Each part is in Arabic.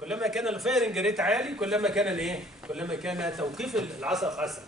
كلما كان ال firing rate عالي كلما كان الايه؟ كلما كان توقيف العصب اسرع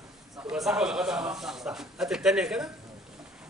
يبقى صح ولا غلط؟ صح. هات الثانية كده.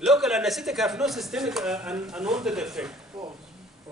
Local anesthetics have no systemic unwanted effect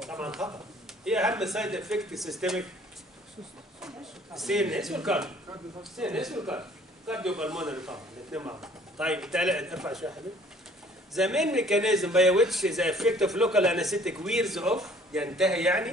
طبعا خطأ. إيه أهم side effect systemic ال CNS وال card. ال CNS وال card. Cardiopulmonary طبعا الاثنين مع بعض. طيب تعالى ارفع شوية يا حبيبي. The main mechanism by which the effect of local anesthetic wears off ينتهي يعني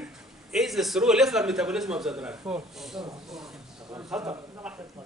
is through liver metabolism of the drug. طبعاً خطأ.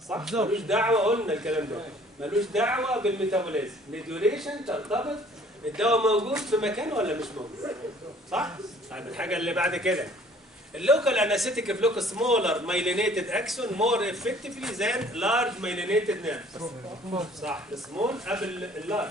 صح؟ ملوش دعوة قلنا الكلام ده. ملوش دعوة بال metabolism. ال duration ترتبط الدواء موجود في مكانه ولا مش موجود؟ صح؟ طيب الحاجة اللي بعد كده. ال local anesthetic block smaller myelinated axon more effectively than large myelinated nerve. صح. ال small قبل ال large.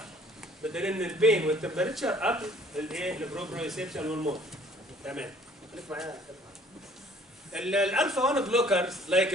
بدليل إن ال pain وال temperature قبل الإيه؟ ال proprioception وال motor تمام. الالفا 1 blockers like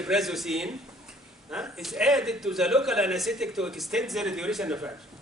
ها is added to the local anesthetic to extend their duration of action.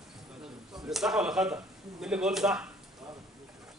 صح ولا خطأ؟ مين اللي بيقول صح؟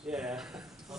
يا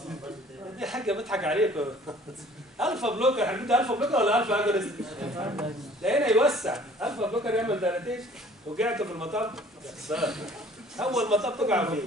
دي حاجة بضحك عليكم. alpha blocker حبيبي alpha blocker ولا alpha agonist؟ ده هنا يوسع. alpha blocker يعمل dilatation وقعتوا في المطب. أول مطب تقع فيه.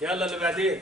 يلا اللي بعدين.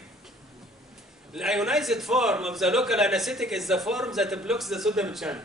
ال ionized form of the local anesthetic is the form that blocks the sodium channel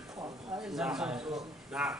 نعم.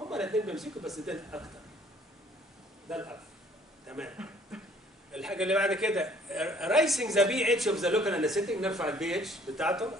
هما الاثنين بيمسكوا بس ده الاكثر ده الاكثر تمام. الحاجة اللي بعد كده raising the pH of the local anesthetic نرفع ال pH بتاعته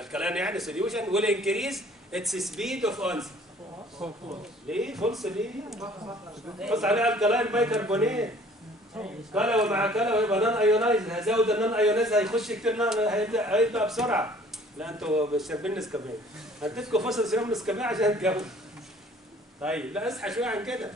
الكلام يعني solution will increase its speed of onset ليه؟ False ليه؟ حط عليها alkaline bicarbonate قلوي ومع قلوي ويبقى non-ionized هزود ال non-ionized هيخش كتير non هيبدأ بسرعة. لا أنتوا شاربين نسكافيه. اديتكم فصل صيام نسكافيه عشان تجاوبوا طيب لا اصحى شوية عن كده.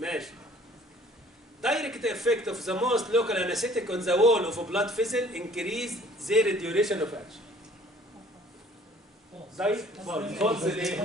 ماشي. Direct effect of the most local anesthetic on the wall of a blood vessel increase their duration of action. False ليه؟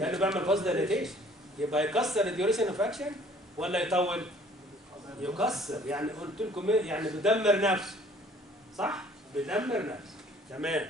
لأنه بيعمل vasodilatation يبقى يكسر ال duration of action ولا يطول؟ يكسر يعني قلت لكم إيه؟ يعني بيدمر نفسه صح؟ بيدمر نفسه تمام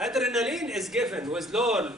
Adrenaline is given with low, uh,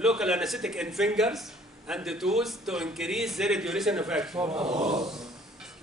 local anesthetic in fingers and toes to increase their duration of action.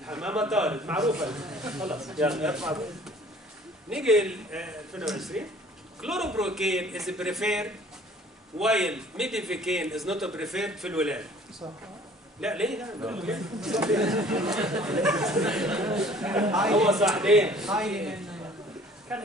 حمامة طارت معروفة خلاص يلا ارفع. نيجي ل 2020 chloroprocaine is preferred while mepivacaine is not preferred في الولادة صح لا ليه؟ لا هو؟ هاي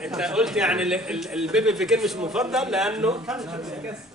انت قلت يعني ال- ال- ال mepivacaine مش مفضل لأنه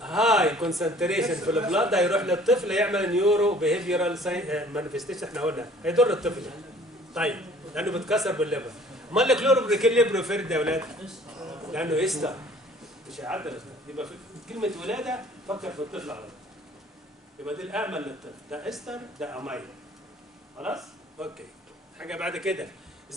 high concentration في ال blood هيروح للطفل يعمل neurobehavioral manifestation إحنا قلنا. هيضر الطفل. طيب لأنه بيتكسر بال liver. أمال ال chloroprocaine ليه preferred يا أولاد؟ لأنه يستر مش هيعدي يبقى كلمة ولادة فكر في الطفل على طول. يبقى دي الامل للطفل ده إستر ده amide خلاص؟ okay حاجة بعد كده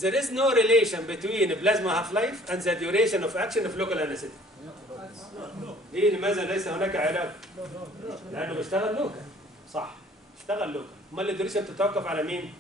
There is no relation between plasma half-life and the duration of action of local anesthetic. ليه لماذا ليس هناك علاقة؟ لأنه بيشتغل local. صح. اشتغل local. أمال ال duration بتتوقف على مين؟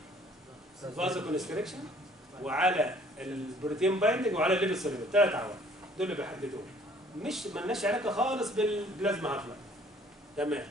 vasoconstriction وعلى ال protein binding وعلى ال lipid soluble ثلاث عوامل دول اللي بيحددوهم. مش مالناش علاقة خالص بال plasma half-life. تمام.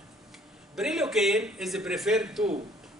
Prilocaine is preferred to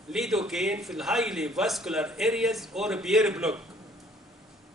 lidocaine في ال highly vascular areas or Bier block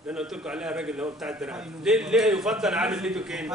اللي أنا قلت لكم عليها الراجل اللي هو بتاع الدراع. ليه ليه يفضل عن الليدوكين؟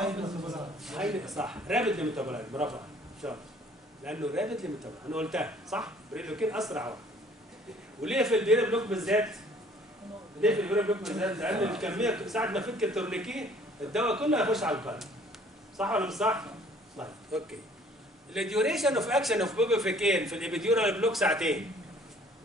Highly صح. Rapidly metabolized برافو. شاطر. لأنه rapidly metabolized أنا قلتها. صح؟ Prilocaine أسرع واحد. وليه في ال Bier block بالذات؟ ليه في ال Bier block بالذات؟ لأن الكمية ساعة ما فك ال tourniquet الدواء كله هيخش على القلب. صح ولا مش صح؟ طيب okay. ال duration of action of bupivacaine في ال epidural block ساعتين.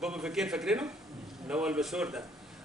Bupivacaine فاكرينه؟ اللي هو المشهور ده.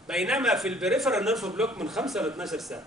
بينما في ال peripheral nerve block من 5 ل 12 ساعة.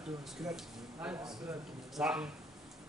صح؟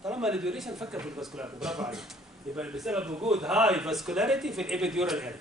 طالما ال duration فكر في ال vascularity. برافو عليك. يبقى بسبب وجود high vascularity في ال epidural area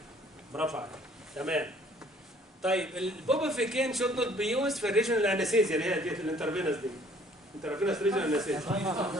برافو عليك. تمام. طيب ال bupivacaine should not be used في ال regional anesthesia اللي هي ديت ال intravenous دي. Intravenous regional anesthesia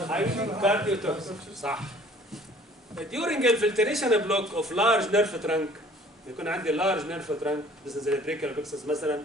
highly cardiotoxic صح. During infiltration block of large nerve trunk يكون عندي large nerve trunk مثل زي ال brachial plexus مثلا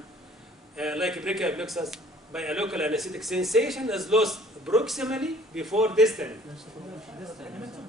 like brachial plexus by a local anesthetic sensation is lost proximally before distally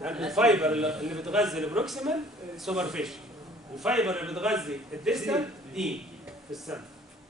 يعني الفايبر اللي بتغذي البروكسيمال سوبرفيشال الفايبر اللي بتغذي الديستال دي في السم.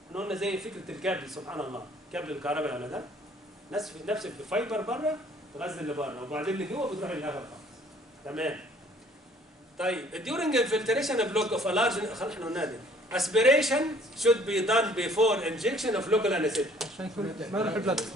إحنا قلنا زي فكرة الكابل سبحان الله. كابل الكهرباء ولا ده نفس نفس ال fiber بره تغذي اللي بره وبعدين اللي جوه بتروح خالص تمام طيب during infiltration block of a large خلاص إحنا قلنا دي aspiration should be done before injection of local anesthetic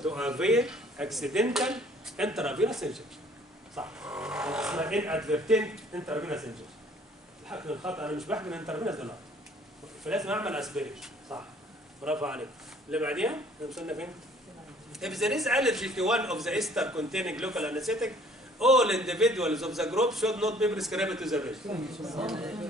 to avoid accidental intravenous injection صح اسمها inadvertent intravenous injection الحقن الخطا أنا مش بحقن intravenous دلوقتي فلازم اعمل اسبريشن صح برافو عليك اللي بعديها وصلنا فين؟ If there is allergy to one of the ester containing local anesthetic, all individuals of the group should not be prescribed to the patient.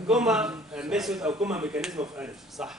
common method أو common mechanism of allergy صح.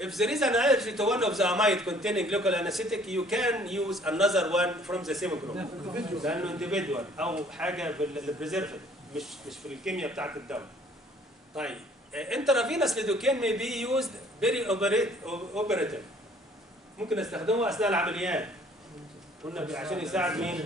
If there is an allergy to one of the amide containing local anesthetic, you can use another one from the same group. لأنه individual أو حاجة في ال preservative مش مش في الكيمياء بتاعت الدواء. طيب intravenous lidocaine may be used perioperative. ممكن استخدمه اثناء العمليات. قلنا عشان يساعد مين؟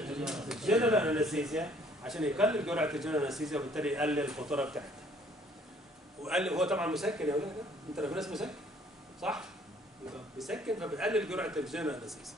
ال general anesthesia عشان يقلل جرعه ال general anesthesia وبالتالي يقلل الخطورة بتاعتها. وقال هو طبعا مسكن يا ولاد أنت ناس مسكن صح؟ بيسكن فبيقلل جرعة ال general anesthesia.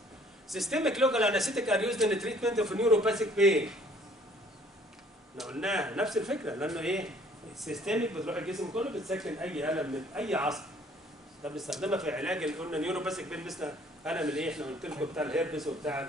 Local anesthetic are used in the treatment of neuropathic pain. إحنا قلناها نفس الفكرة لأنه إيه؟ ال systemic بتروح الجسم كله بتسكن أي ألم من أي عصب. طب بنستخدمها في علاج اللي قلنا neuropathic pain مثل ألم الإيه إحنا قلت لكم بتاع الهربس وبتاع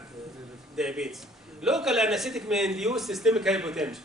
ال diabetes. Local anesthetic induce systemic hypotension.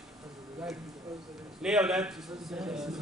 ليه يا أولاد؟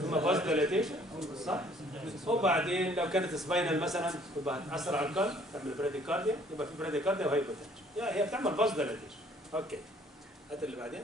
هم vasodilatation صح؟ وبعدين لو كانت spinal مثلا يبقى هتأثر على القلب تعمل bradycardia يبقى في bradycardia و hypotension هي بتعمل vasodilatation okay. هات اللي بعدين.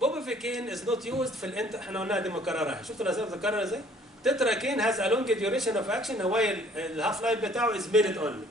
Bupivacaine is not used في ال infant إحنا قلناها دي مكررة. شفتوا الأسئلة بتتكرر إزاي؟ Tetracaine has a long duration of action هو ال half life بتاعه is minutes only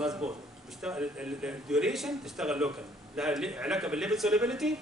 مظبوط. ال duration تشتغل local لها علاقة بال lipid solubility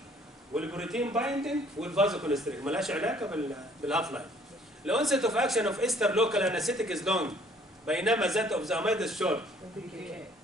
وال protein binding وال vasoconstriction ملهاش علاقة بال- بال half life لو onset of action of ester local anesthetic is long بينما that of the amide is short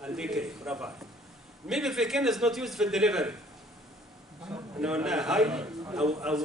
ال pKa برافو عليك mepivacaine is not used في الدليفري إحنا قلناها هاي أو أو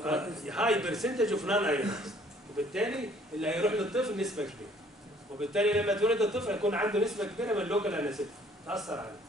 high percentage of non ionized وبالتالي اللي هيروح للطفل نسبة كبيرة. وبالتالي لما تولد الطفل يكون عنده نسبة كبيرة من ال local anesthetic تأثر عليه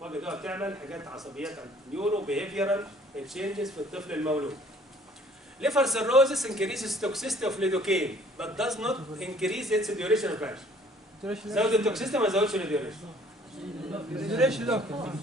وجدوها بتعمل حاجات عصبيات neurobehavioral changes في الطفل المولود. Liver cirrhosis increases toxicity of lidocaine but does not increase its duration of action. زود ال toxicity ما زودش ال duration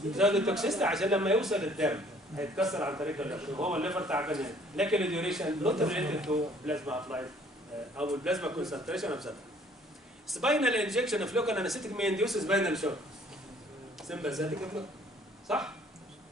زود ال toxicity عشان لما يوصل الدم هيتكسر عن طريق ال liver وهو ال liver تعبان هنا لكن ال duration not related to plasma of أو ال plasma concentration of spinal injection of local anesthetic may induce spinal shock sympathetic block صح؟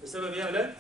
السبب إيه يا أولاد؟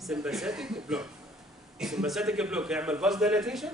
sympathetic block sympathetic block يعمل vasodilatation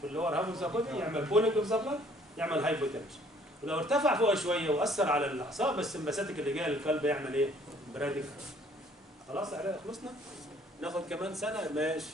في ال lower half of the body يعمل pooling of the blood يعمل hypotension ولو ارتفع فوق شوية وأثر على الأعصاب ال sympathetic اللي جاية للقلب يعمل إيه؟ brady خلاص على خلصنا ناخد كمان سنة. ماشي.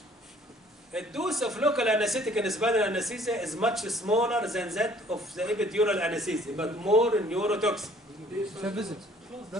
ال dose of local anesthetic in spinal anesthesia is much smaller than that of the epidural anesthesia but more neurotoxic.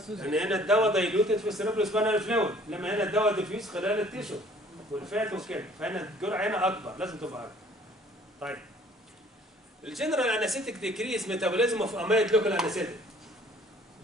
يعني هنا الدواء diluted في ال cerebrospinal fluid لما هنا الدواء diffuse خلال ال tissue وال fat وكده فهنا الجرعة هنا أكبر. لازم تبقى أكبر. طيب. ال general anesthetic decrease metabolism of amide local anesthetic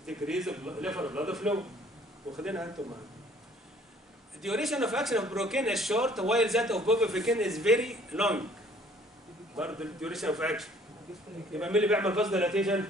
decrease liver blood flow واخدينها أنتم معانا. Duration of action of procaine is short while that of bupivacaine is very long. برضه duration of action. يبقى مين اللي بيعمل vasodilatation؟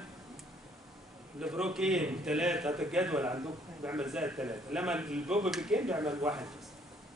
ال procaine ثلاثة الجدول عندكم. بيعمل زائد ثلاثة لما ال bupivacaine بيعمل واحد بس.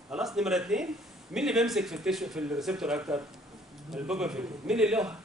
خلاص؟ نمرة اثنين مين اللي بيمسك في ال tissue في ال receptor أكتر؟ ال bupivacaine مين اللي له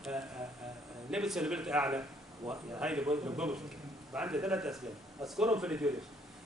lipid solubility أعلى؟ و- high ال bupivacaine يبقى عندي ثلاث اسباب أذكرهم في ال duration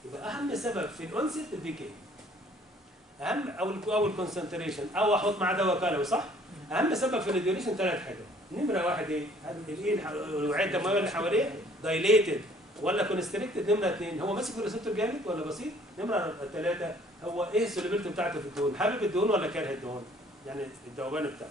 يبقى أهم سبب في ال onset ال pKa. أو ال أو ال concentration. أو أحط معاه دواء قلوي صح؟ أهم سبب في ال duration ثلاث حاجات. نمرة واحد؟ الايه الح- الأوعيه الدمويه اللي حواليه. dilated ولا constricted نمرة اثنين هو ماسك ال receptor جامد ولا بسيط؟ نمرة ثلاثة هو إيه ال solubility بتاعته في الدهون؟ حابب الدهون ولا كاره الدهون؟ يعني الذوبان بتاعه.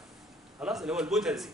خلاص؟ اللي هو ال potency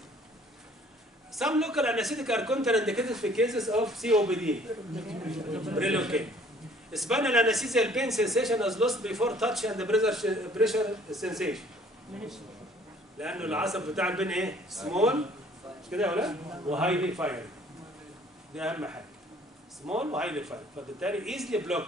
some local anesthetic are contraindicated في cases of COPD relocate. Spinal anesthesia pain sensation is lost before touch and pressure pressure sensation. لأنه العصب بتاع ال pain إيه؟ سمول مش كده يا ولاد؟ و highly firing دي أهم حاجة. small و highly firing فبالتالي easily blocked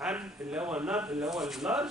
عن اللي هو النا- اللي هو ال large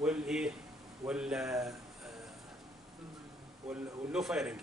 والايه وال آه، وال- وال low firing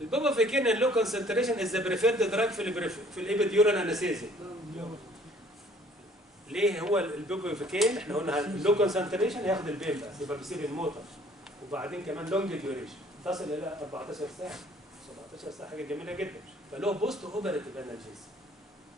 ال bupivacaine ال low concentration is the preferred drug في في ال epidural anesthesia ليه هو ال bupivacaine إحنا قلنا ال low concentration ياخد ال pain بس يبقى بيسيب الموتر. وبعدين كمان long duration تصل إلى 14 ساعة. 17 ساعة حاجة جميلة جدا. فله postoperative analgesia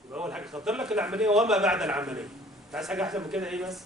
يبقى أول حاجة خطر لك العملية وما بعد العملية. أنت عايز حاجة أحسن من كده إيه بس؟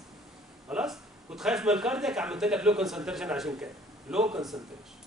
خلاص؟ كنت خايف من ال cardiac عملت لك low concentration عشان كده. low concentration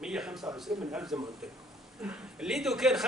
125 من 1000 زي ما قلت لكم الليدوكين 5%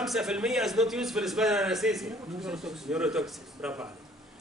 is not used في ال spinal anesthesia neurotoxic برافو عليك.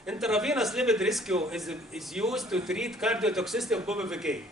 intravenous lipid rescue is is used to treat cardiotoxicity of bupivacaine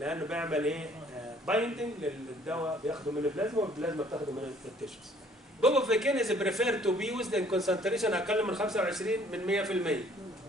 لأنه بيعمل إيه؟ binding للدواء بياخده من البلازما والبلازما بتاخده من ال tissues. bupivacaine is preferred to be used in concentration أقل من 25 من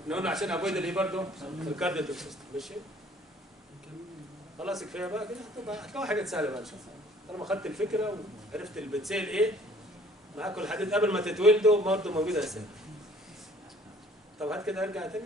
100% نقول عشان avoid الايه برضه ال cardiotoxicity ماشي؟ خلاص كفاية بقى كده. هتبقى هتلاقوا حاجات سهله بقى. ان شاء الله طالما خدت الفكرة وعرفت اللي بتسأل إيه معاكم الحديد قبل ما تتولدوا برضه موجودة اسئله طب هات كده أرجع تاني.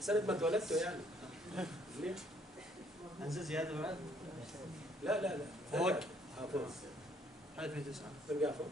سنة ما اتولدتوا يعني. ليه؟ أنزل زيادة بعد؟ لا لا لا. فوق. فوق. 2009 نرجع فوق.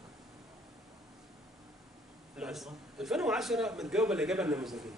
2010 متجاوبة الإجابة النموذجيه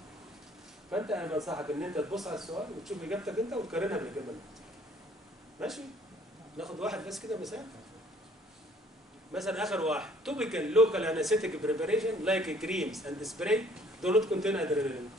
فأنت أنا بنصحك إن أنت تبص على السؤال وتشوف إجابتك أنت وتقارنها بالإجابة ماشي؟ ناخد واحد بس كده مثال. مثلا آخر واحد. topical local anesthetic preparation like creams and spray do not contain adrenaline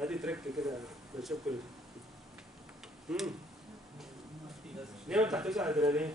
هذه تريك كده بنشوف كل ليه ما بتحتاجش ادرينالين؟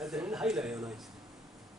ادرينالين هايلر ايونايز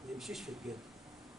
ما يمشيش في الجلد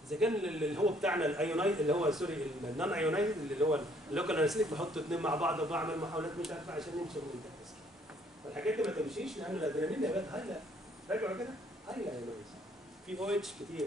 اذا كان اللي هو بتاعنا الايونايز اللي هو سوري النون ايونايز اللي هو اللوكال انستيك بحط اثنين مع بعض وبعمل محاولات مش عارف عشان نمشي من التحس فالحاجات دي ما تمشيش لأن الأدرينالين يا بنت هايلر راجعوا كده هايلر ايونايز في OH كتير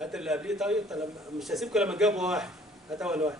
هات اللي قبليه طيب مش هسيبكم لما تجاوبوا واحد. هات اول واحد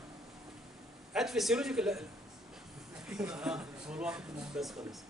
هات physiological بس خلاص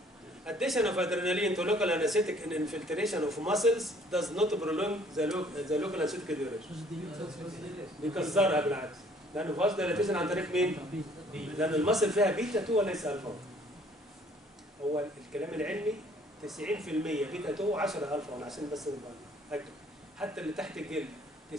Addition of adrenaline to local anesthetic in infiltration of muscles does not prolong the, lo the local anesthetic duration. بيكسرها بالعكس. لأنه vasodilatation عن طريق مين؟ لأن ال muscle فيها بيتا 2 وليس ألفا 1. هو الكلام العلمي 90% بيتا 2 و10 ألفا 1 عشان بس نبقى. حتى اللي تحت الجلد 90%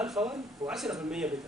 ألفا 1 و10% بيتا 2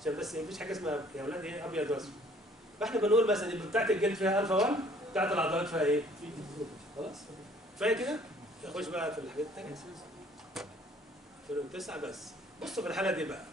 عشان بس مفيش حاجة اسمها يا أولاد إيه أبيض وأسود. فاحنا بنقول مثلا يبقى بتاعت الجلد فيها ألفا 1 بتاعت العضلات فيها إيه؟ خلاص؟ كفايه كده؟ نخش بقى في الحاجات التانية. 2009 بس. بصوا في الحالة دي بقى.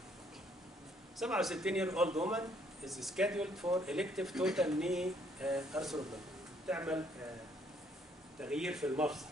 67 year old woman is scheduled elective total knee uh, arthroplasty. تعمل uh, تغيير في المفصل.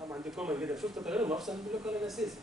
طبعا دي كومن جدا. شفت تغيير المفصل؟ باللوكال انستيزيا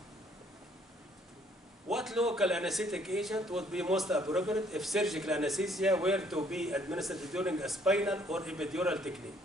What local anesthetic agent would be most appropriate if surgical anesthesia were to be administered during a spinal or epidural technique؟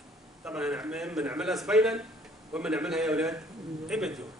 طبعا هنعمل بنعملها spinal وبنعملها يا أولاد epidural.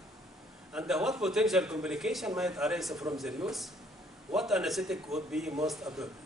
And what potential complication might arise from the use? What anesthetic would be most appropriate?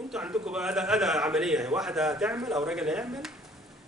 أنتوا عندكم بقى ده عمليه اهي واحد هتعمل أو راجل هيعمل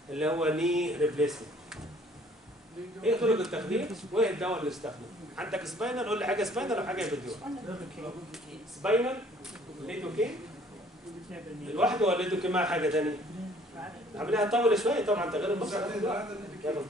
اللي هو knee replacement. إيه طرق التخدير وايه الدواء اللي استخدمه؟ عندك spinal قول لي حاجة spinal أو حاجة epidural. spinal lidocaine لوحده ولا ليدوكين مع حاجة ثانية؟ عمليه هتطول شوية طبعا تغيير المفصل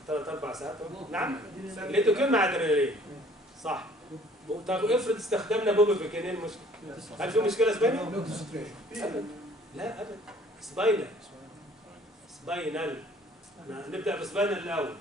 ثلاث أربع ساعات. نعم ليدوكين مع أدرينالين صح طب افرض استخدمنا bupivacaine إيه المشكلة؟ هل في مشكلة spinal؟ لا ابدا spinal spinal نبدأ ب spinal الأول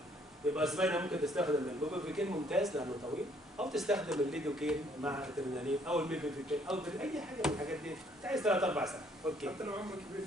يبقى spinal ممكن تستخدم ال bupivacaine ممتاز لأنه طويل أو تستخدم الليدوكين مع ادرينالين أو ال mepivacaine أو أي حاجة من الحاجات دي. أنت عايز ثلاث أربع ساعات. okay. حتى لو عمرك كبير؟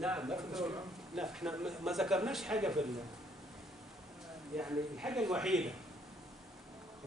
نعم ما في مشكلة. لا إحنا ما- ذكرناش حاجة في ال... يعني الحاجة الوحيدة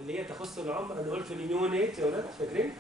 اللي هي تخص العمر أنا قلت في ال neonate يا ولاد فاكرين؟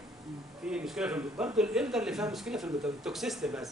في مشكلة في برضه ال elder اللي فيها مشكلة في ال toxicity بس.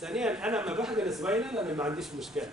ثانيا أنا لما بحقن spinal أنا ما عنديش مشكلة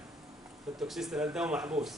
في ال toxicity لأن ده محبوس.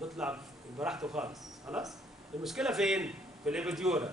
بيطلع براحته خالص خلاص المشكلة فين؟ في ال epidural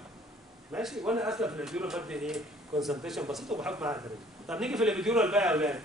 ماشي وأنا أصلا في ال epidural بدي إيه؟ concentration بسيط وبحط معاها ادرينالين طب نيجي في ال epidural بقى يا أولاد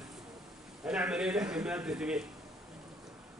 هنعمل إيه؟ نحكي ماده إيه؟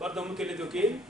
برضه ممكن ليدوكين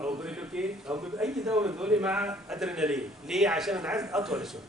أو prilocaine أو أي دواء من دول مع أدرينالين ليه؟ عشان أنا عايز أطول شوية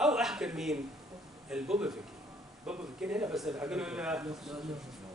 أو احكم مين؟ ال bupivacaine bupivacaine هنا بس الحاجة هنا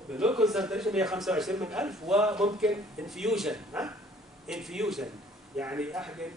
ب low concentration 125 من 1000 وممكن infusion ها infusion يعني احقن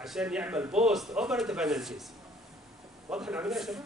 عشان يعمل بوست اوبرتيف انالجيز واضح العملية يا شباب؟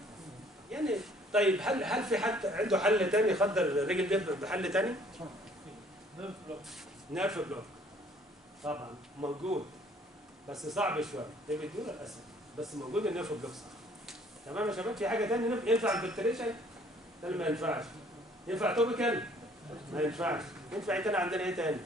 يعني طيب هل هل في حد عنده حل تاني؟ يخدر الرجل ده بحل تاني؟ نيرف بلوك طبعا موجود بس صعب شوية. ده بيدور الاسد بس موجود النيرف بلوك صح. تمام يا شباب؟ في حاجة تانية؟ ينفع- الفلتريشن ده اللي ما ينفعش. ينفع توبيكال ما ينفعش. ينفع إيه تاني عندنا إيه تاني؟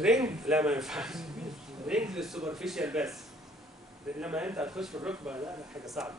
ring. لا ما ينفعش. ring لل superficial بس. لما أنت هتخش في الركبة لا لا حاجة صعبة.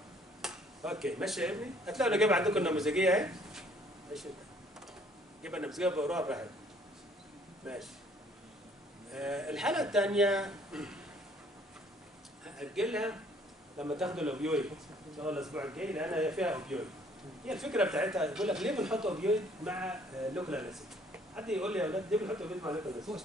okay ماشي يا ابني. هتلاقوا الاجابه عندكم النموذجية أهي. ماشي. جيب النموذجية بقراها براحتك ماشي. آه الحالة الثانية هأجلها لما تاخدوا ال opioid. إن شاء الله الأسبوع الجاي لأن هي فيها opioid. هي الفكرة بتاعتها يقول لك ليه بنحط opioid مع لوكال انستيك حد يقول لي يا أولاد ليه بنحط أوبيويد مع لوكال انستيك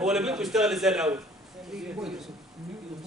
هو الاوبيويد بيشتغل إزاي الأول؟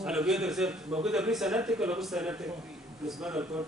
الاوبيويد ريسبت موجودة بري سينابتيك ولا بوست سينابتيك بالنسبة الكور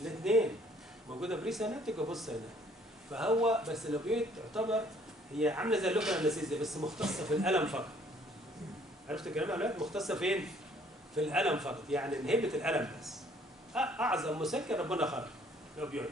الاثنين موجودة بري سينابتيك وبوست سينابتيك فهو بس الأوبيويد تعتبر هي عاملة زي اللوكال انستيزيا بس مختصة في الألم فقط. عرفت الكلام يا أولاد؟ مختصة فين؟ في الألم فقط يعني انهبت الألم بس. أعظم مسكن ربنا خلق ال opioids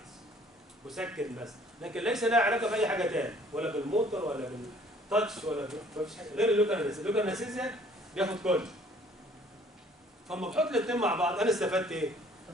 مسكن بس. لكن ليس لها علاقة بأي حاجة تاني. ولا بالموتور ولا بال touch ولا مفيش حاجة. غير ال local anesthesia ال local anesthesia بياخد كل. فلما بحط الاثنين مع بعض أنا استفدت إيه؟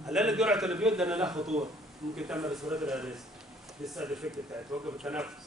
قلل لي جرعة ال opioid لأن لها خطورة. ممكن تعمل respiratory arrest لسه ال effect بتاعت توقف التنفس.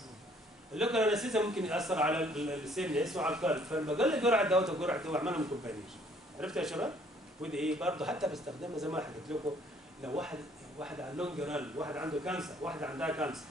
ال local anesthesia ممكن يأثر على ال- ال- السن يسمع على القلب. فلما قلل جرعة دوت وجرعة دوت اعملهم combination عرفت يا شباب؟ ودي إيه برضه حتى بستخدمها زي ما حكيت لكم لو واحد واحد على ال long run واحد عنده cancer واحدة عندها cancer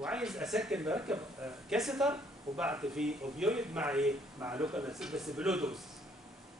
وعايز أسكن بركب آه، catheter وبعت فيه opioid مع إيه؟ مع local بس ب low dose.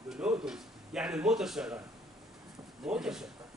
ب low dose. يعني الموتور شغال. موتور شغال.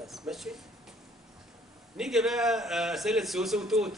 بس ماشي. نيجي بقى آه، أسئلة سوسو وتوت.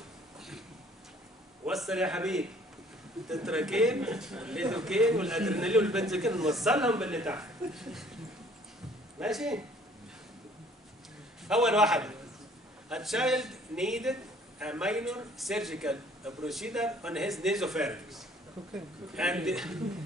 وصل يا حبيبي ال tetracaine وال lidocaine والأدرينالين والبنزوكين نوصلهم باللي تحت. ماشي. أول واحدة A child needed a minor surgical procedure on his nasopharynx. and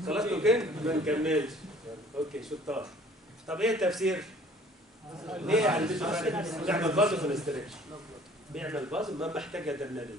خلاص كوكين ما نكملش. okay شطار. طب إيه التفسير؟ ليه ال nasopharynx؟ بيعمل vasoconstriction بيعمل بازو ما محتاج ادرينالين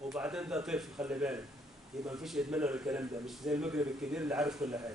وبعدين ده طفل خلي بالك. يبقى مفيش إدمان ولا الكلام ده مش زي المجرم الكبير اللي عارف كل حاجة.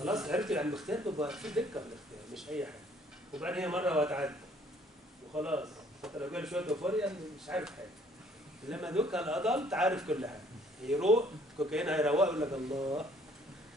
خلاص عرفت يعني الاختيار بيبقى في دقة في الاختيار مش أي حاجة. وبعدين هي مرة وهتعدي. وخلاص حتى لو جاله شوية أوفوريا مش عارف حاجة. انما دوكا الأدلت عارف كل حاجة. يروق كوكايين هيروق يقول لك الله.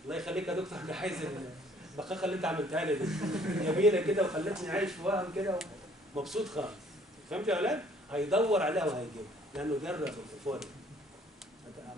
الله يخليك يا دكتور أنا عايز البخاخه اللي أنت عملتها لي دي. جميلة كده وخلتني عايش في وهم كده مبسوط خالص. فهمت يا أولاد؟ هيدور عليها وهيجيبها لأنه جرب ال euphoria.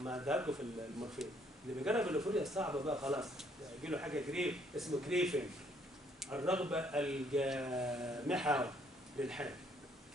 أما أداكوا في المورفين. اللي بيجرب ال euphoria الصعبة بقى خلاص. يجي له حاجة crave اسمه craving الرغبة الجامحة للحاجة.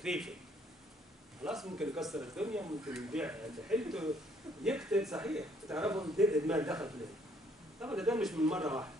craving خلاص ممكن يكسر الدنيا ممكن يبيع حيلته يقتل صحيح. تعرفوا إن ده إدمان دخل في الايه طبعا ده مش من مرة واحدة.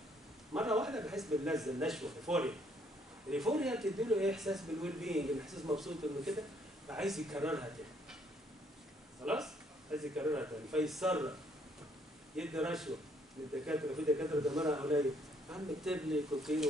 مرة واحدة بحس باللذه النشوة euphoria ال euphoria بتدي له إيه؟ إحساس بال well being إحساس مبسوط إنه كده. فعايز يكررها تاني. خلاص؟ عايز يكررها تاني. فيتصرف يدي رشوة للدكاترة في دكاترة دمرها قليل يا عم اكتب لي كوكايين و-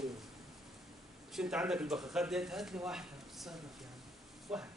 مش انت عندك البخاخات ديت؟ هات لي واحدة اتصرف يعني. وهكذا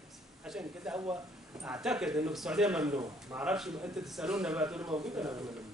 عشان كده هو أعتقد إنه في السعودية ممنوع. ما أعرفش أنت تسألونا بقى تقولوا موجود ولا موجود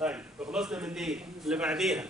طيب خلصنا من دي. اللي بعديها.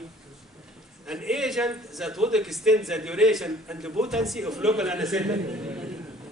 An agent that would extend the duration and the potency of local anesthetic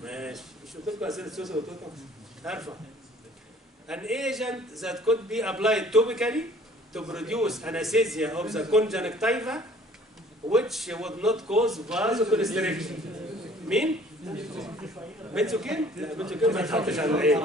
ماشي. مش قلت لكم أسئلة سوسه وتوتو عارفة. An agent that could be applied topically to produce anesthesia of the conjunctiva which would not cause vasoconstriction مين؟ بنزوكين؟ لا بنزوكين ما يتحطش على العين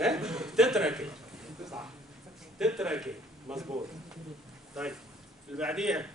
ها؟ tetracaine صح tetracaine مظبوط طيب اللي بعديها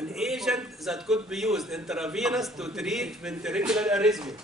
an agent that could be used intravenous to treat ventricular arrhythmia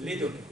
lidocaine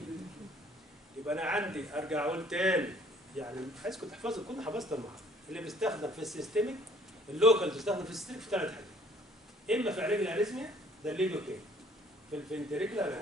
يبقى أنا عندي أرجع أقول تاني. يعني عايزكم تحفظوا تكونوا حفظتوا المعادله اللي بيستخدم في ال systemic ال local تستخدم في ال systemic في ثلاث حاجات. إما في علاج ال arrhythmia ده الليدوكين في ال ventricular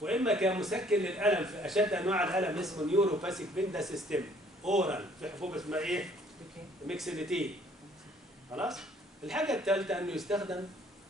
وإما كمسكن للألم في أشد أنواع الألم اسمه neuropathic pain ده systemic. oral في حبوب اسمها إيه؟ mexiletine خلاص؟ الحاجة الثالثه إنه يستخدم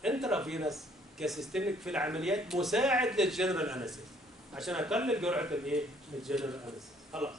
intravenous ك systemic في العمليات مساعد لل general anesthesia عشان أقلل جرعة الايه؟ ال general anesthesia خلاص.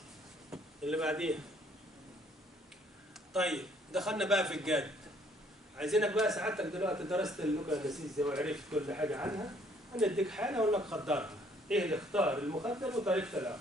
اللي بعديها. طيب دخلنا بقى في الجد. عايزينك بقى سعادتك دلوقتي درست ال local anesthesia وعرفت كل حاجة عنها هنديك حالة وأقول لك خدرها. إيه اللي اختار المخدر وطريقة الآخر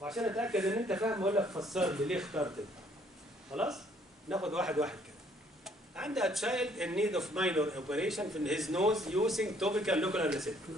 وعشان أتأكد إن أنت فاهم أقول لك فسر لي ليه اخترت ده. خلاص؟ ناخد واحد واحد كده. عندها child in need of minor operation في his nose using topical local anesthetic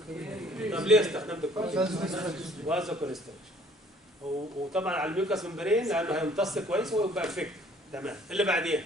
طب ليه استخدمت constriction وطبعا على ال mucous membrane لأنه هيمتص كويس ويبقى effect. تمام. اللي بعديها.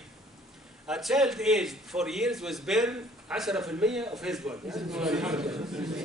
A child aged 4 years was burn 10% of his body.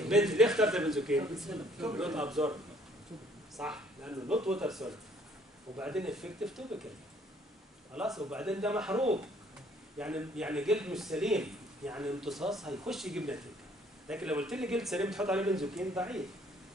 بنت ليه اخترت ال benzocaine؟ not absorbed صح. لأنه not water soluble وبعدين effective topical خلاص. وبعدين ده محروق. يعني يعني جلد مش سليم يعني امتصاص هيخش يجيب نتيجة. لكن لو قلت لي جلد سليم تحط عليه بنزوكين ضعيف.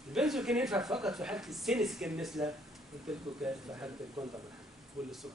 البنزوكين ينفع فقط في حالة السين سكين مثل قلت لكم كان في حالة الكونتر والسكر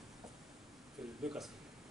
في البيكاس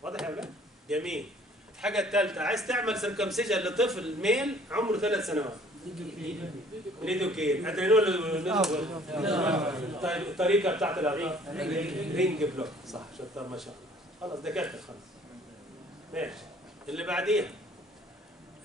واضح يا ولاد؟ جميل. الحاجة الثالثه عايز تعمل سيركمسيجن لطفل ميل عمره ثلاث سنوات. ليدوكين ادرينول طيب الطريقة بتاعت العقيق. رينج. بلوك. صح شطار ما شاء الله. خلاص ده كده خلاص. ماشي اللي بعديها.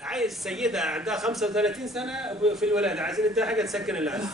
عايز سيدة عندها 35 سنة في الولادة عايزين نديها حاجة تسكن القلب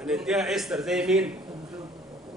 هنديها إستر زي مين؟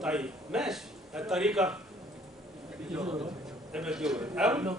طيب ماشي. الطريقة؟ أو؟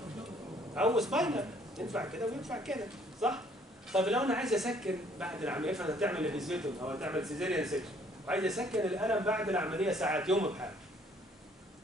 أو سباينر ينفع كده وينفع كده صح؟ طب لو أنا عايز أسكن بعد العملية فأنت هتعمل ابيزيتوم أو هتعمل سيزيريان سيكشن وعايز أسكن الألم بعد العملية ساعات يوم بحاجة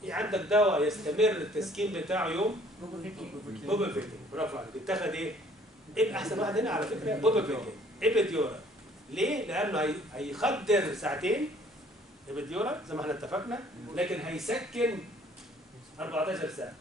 عندك دواء يستمر التسكين بتاعه يوم؟ bupivacaine برافو عليك. اتخذ إيه؟ إيه أحسن واحد هنا على فكرة bupivacaine epidural ليه؟ لأنه هي- هيخدر ساعتين. epidural زي ما إحنا اتفقنا لكن هيسكن 14 ساعة.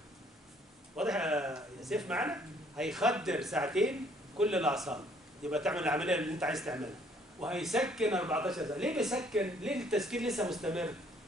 واضح يا سيف معانا؟ هيخدر ساعتين كل الأعصاب. يبقى تعمل العملية اللي أنت عايز تعملها. وهيسكن 14 ساعة. ليه بيسكن؟ ليه التسكين لسه مستمر؟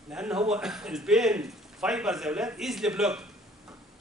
لأن هو ال pain fibers يا أولاد easily block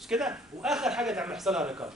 مش كده؟ وآخر حاجة تعمل يحصل لها recovery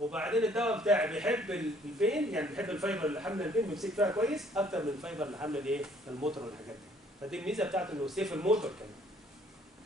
وبعدين الدواء بتاعي بيحب ال- ال pain يعني بيحب ال fiber اللي حامله ال pain بيمسك فيها كويس أكتر من ال fiber اللي حامله الايه الموتور والحاجات دي. فدي الميزة بتاعته إنه save ال motor كمان.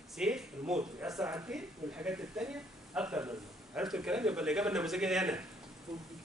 save ال motor. ياثر على ال pain والحاجات الثانية أكتر من الموتور. عرفت الكلام؟ يبقى الإجابة النموذجية هنا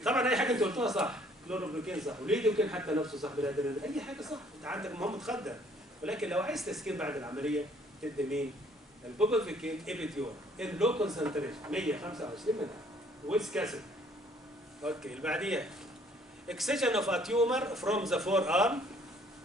طبعا أي حاجة أنت قلتوها صح. chloroprocaine صح. وليدوكين حتى نفسه صح. بالادرينالين أي حاجة صح. أنت عندك المهم تخدر. ولكن لو عايز تسكين بعد العملية تدي مين؟ ال bupivacaine epidural in low concentration 125 منها. with catheter okay اللي بعديها excision of a tumor from the forearm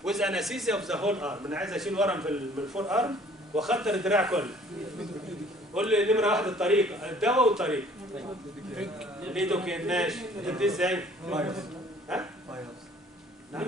with anesthesia of the whole arm. أنا عايز أشيل ورم في ال forearm واخدر الدراع كله. قول لي نمرة واحد الطريقة الدواء والطريقة ليدوكين ماشي تدي إزاي؟ ها؟ نعم.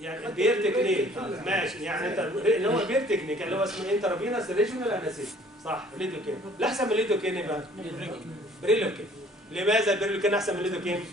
يعني Bier technique ماشي. يعني انت اللي هو Bier technique اللي هو اسمه intravenous regional anesthesia صح. ليدوكين لا احسن من ليدوكين يبقى prilocaine لماذا ال prilocaine أحسن من lidocaine؟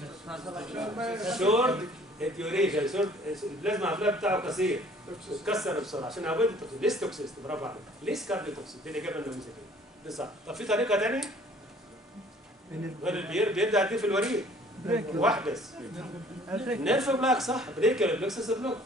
short duration short ال plasma half-life بتاعه قصير. اتكسر بسرعة. عشان avoid ال toxicity less toxicity برافو عليك. less cardiotoxic دي الاجابه النموذجيه دي صح. طب في طريقة ثانية غير ال Bier Bier ده هديه في الوريد. واحبس nerve block صح؟ brachial plexus block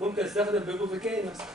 ممكن استخدم bupivacaine مثلا.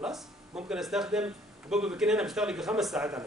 خلاص؟ ممكن استخدم bupivacaine هنا بيشتغل خمس ساعات على.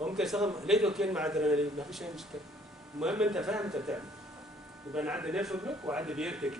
ممكن أستخدم ليدوكين مع ادرينالين ما فيش أي مشكلة. المهم أنت فاهم أنت بتعمل. يبقى أنا عندي nerve block وعندي Bier technique.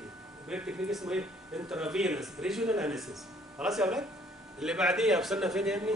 Bier technique اسمه إيه؟ intravenous regional anesthes خلاص يا أولاد؟ اللي بعديها وصلنا فين يا ابني؟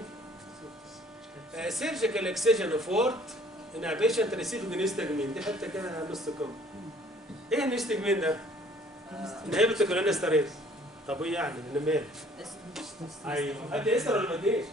سيرجيكال اكسجن اوف بيشنت ريسيفنج نيستجمين دي حتة كده نص كم إيه النيستجمين ده؟ انهبت كولينستريز طب إيه يعني؟ ان مال أيوه. قد استر ولا ما اديش؟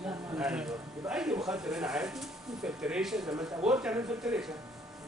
أيوه. يبقى أي مخدر هنا عادي. انفلتريشن لما أنت وورد يعني انفلتريشن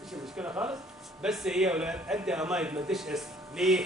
مفيش مشكلة خالص. بس هي يا ولاد قد امايد ما أديش استر ليه؟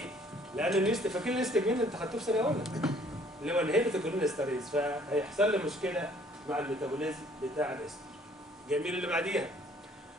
لأن النيست فاكر ال neostigmine أنت خدتوه في سنه أولى؟ اللي هو inhibit cholinesterase فهيحصل لي مشكلة مع ال metabolism بتاع الاستر جميل اللي بعديها.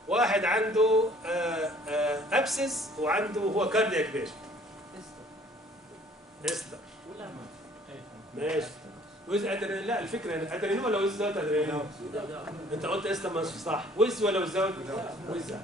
واحد عنده abscess وعنده هو cardiac patient ester ماشي. ويز ادرينالين لا الفكرة ادرينالين ولا without ادرينالين أنت قلت استر مش صح. with ولا without ويز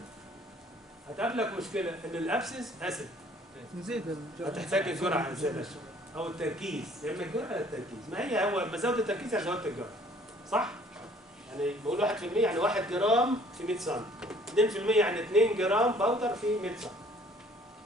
هتقابلك مشكلة إن ال abscess acidic نزيد. هتحتاج الجرعة زياده أو التركيز. يا اما الجرعة يا التركيز ما هي هو بزود التركيز يعني زودت الجرعة. صح؟ يعني بقول 1% يعني 1 جرام في 100 سم. 2% يعني 2 جرام powder في 100 سم.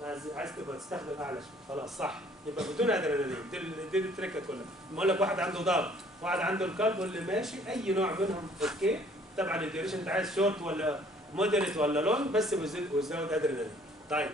عايز عايز تبقى تستخدم أعلى شوية. خلاص صح. يبقى بدون أدرينالين. دي دي التركة كلها. بقول لك واحد عنده ضغط واحد عنده القلب واللي ماشي أي نوع منهم okay. طبعا ال duration انت عايز شورت ولا moderate ولا long بس without أدرينالين. طيب.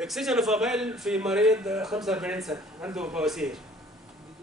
excision of piles في مريض 45 سنة. عنده بواسير.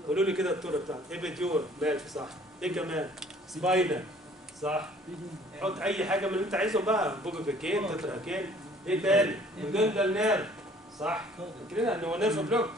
قولوا لي كده الطرق بتاعته. epidural ماشي صح. إيه كمان؟ spinal صح. حط أي حاجة من اللي أنت عايزه بقى. bupivacaine tetracaine إيه تاني؟ pudendal nerve صح. فاكرين إن هو nerve block؟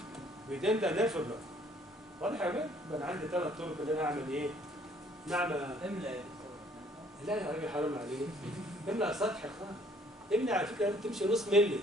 pudendal nerve block. واضح يا بيه أنا عندي ثلاث طرق إن أنا أعمل إيه. نعمل لا يا راجل حرام عليك. املى سطح خالص. املى على فكرة تمشي نص ملي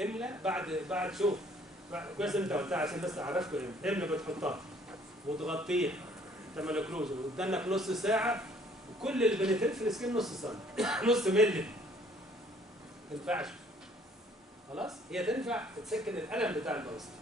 املى بعد بعد شوف. كويس أنت قلتها عشان بس اعرفكم املى املى بتحطها. وتغطيها. تعمل كلوز. وتدنك نص ساعة وكل اللي بنتين في السكين نص سم نص ملي ما تنفعش خلاص؟ هي تنفع تسكن الألم بتاع البواسير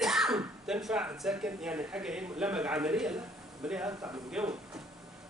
تنفع تسكن يعني حاجة إيه؟ لما عمليه لا عملية أقطع من جوه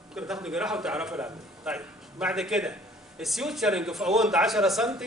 ممكن تاخد جراحة وتعرفها العملية طيب بعد كده. ال suturing في wound 10 سم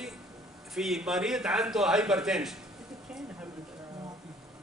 في مريض عنده hypertension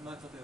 ما تعطيه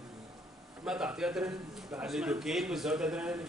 ما تعطيه أدرينالين. بعد ال lidocaine without أدرينالين.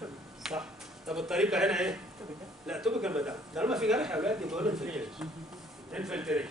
صح. طب الطريقة هنا إيه؟ لا topical ما طالما في جرح يا أولاد يبقى infiltration infiltration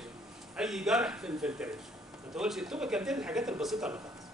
أي جرح في infiltration ما تقولش ال topical دي الحاجات البسيطة اللي خالص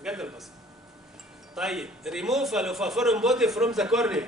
الحاجات البسيطة. طيب ريموفال اوف فورن بودي فروم ذا كورنيا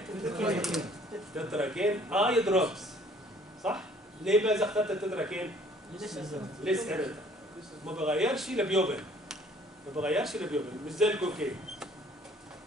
تتراكين. اي دروبس صح؟ ليه بقى إذا اخترت ال tetracaine؟ less irritant ما بغيرش ل pupil ما بغيرش ل pupil مش زي الكوكين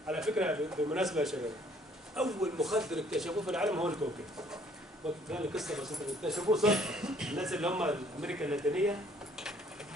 على فكرة بالمناسبة يا شباب أول مخدر اكتشفوه في العالم هو الكوكين يعني قصه بسيطة اكتشفوه صدفه الناس اللي هم أمريكا اللاتينية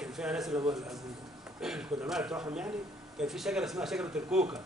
كان فيها ناس اللي هم القدماء بتوعهم يعني كان في شجرة اسمها شجرة الكوكا.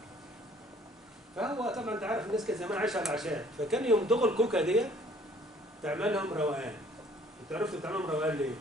فهو طبعا أنت عارف الناس كانت زمان عايشة على العشاء فكان يمضغوا الكوكا ديت تعمل لهم روقان. أنت عرفت تعمل لهم روقان ليه؟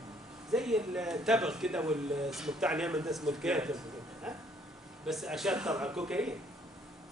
زي التبغ كده والاسمه بتاع اليمن ده اسمه الكاتب؟ بس اشد طبعا الكوكايين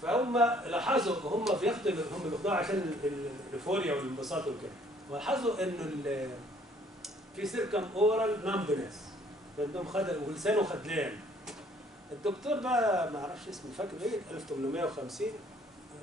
فهم لاحظوا هم بياخدوا هم بياخدوها عشان ال- ال- الفوريا والانبساط وكده. ولاحظوا انه في سيركم أورال نمبنس عندهم خدل ولسانه خدلان. الدكتور بقى ما أعرفش اسمه فاكر إيه؟ 1850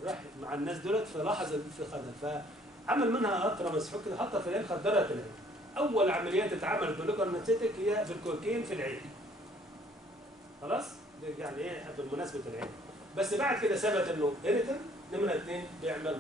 راح مع الناس دولت فلاحظ إن في خدل. فعمل منها قطره مسحوق كده حطها في العين خدرت العين أول عمليات اتعملت باللوكال نسيتك هي بالكوكين في العين. خلاص؟ يعني إيه؟ بالمناسبة العين. بس بعد كده ثبت إنه irritant نمرة اثنين بيعمل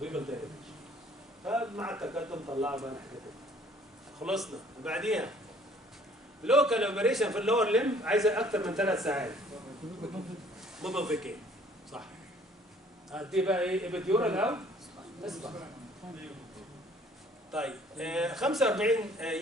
pupil dilatation فمع التقدم طلعوا بقى حاجات خلصنا. بعديها local operation في ال lower limb عايزة أكتر من ثلاث ساعات. bupivacaine صح. دي بقى إيه؟ epidural أو اسمع طيب آه 45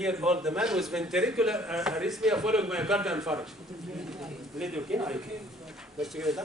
year old man with ventricular uh, arrhythmia following myocardial infarction ليدوكين ايوكين بس كده ده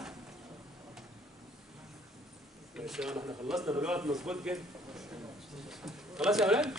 ماشي إحنا خلصنا بالوقت مظبوط جدا خلاص يا أولاد